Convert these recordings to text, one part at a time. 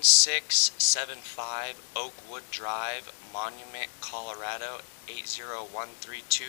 1675 Oakwood Drive, Monument, Colorado 80132.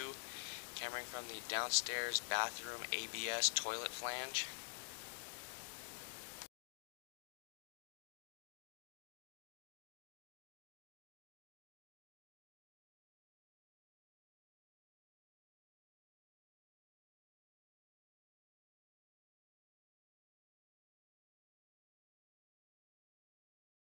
Cameraing from the downstairs bathroom ABS toilet flange.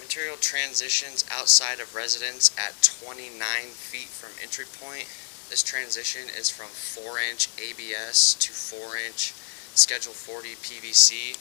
Material transitions outside of residence at 29 feet from entry point. This transition is from 4 inch ABS to 4 inch Schedule 40 PVC.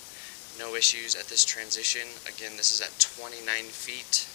No issues at this transition. Again, this is at 29 feet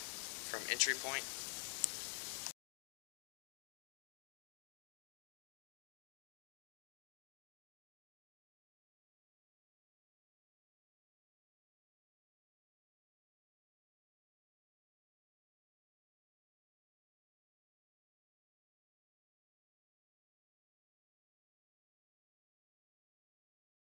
from entry point.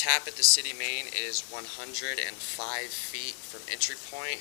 Tap at the city main is 105 feet from entry point.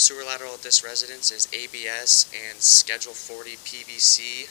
Sewer lateral at this residence is ABS and Schedule 40 PVC.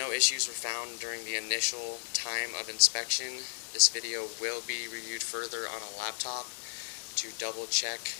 No issues were found during the initial time of inspection. This video will be reviewed further on a laptop to double check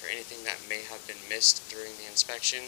for anything that may have been missed during the inspection.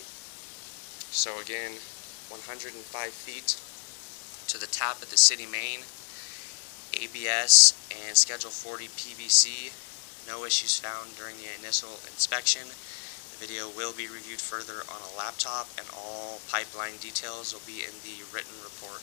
So again, 105 feet to the top of the city main, ABS and Schedule 40 PVC. No issues found during the initial inspection. The video will be reviewed further on a laptop and all pipeline details will be in the written report.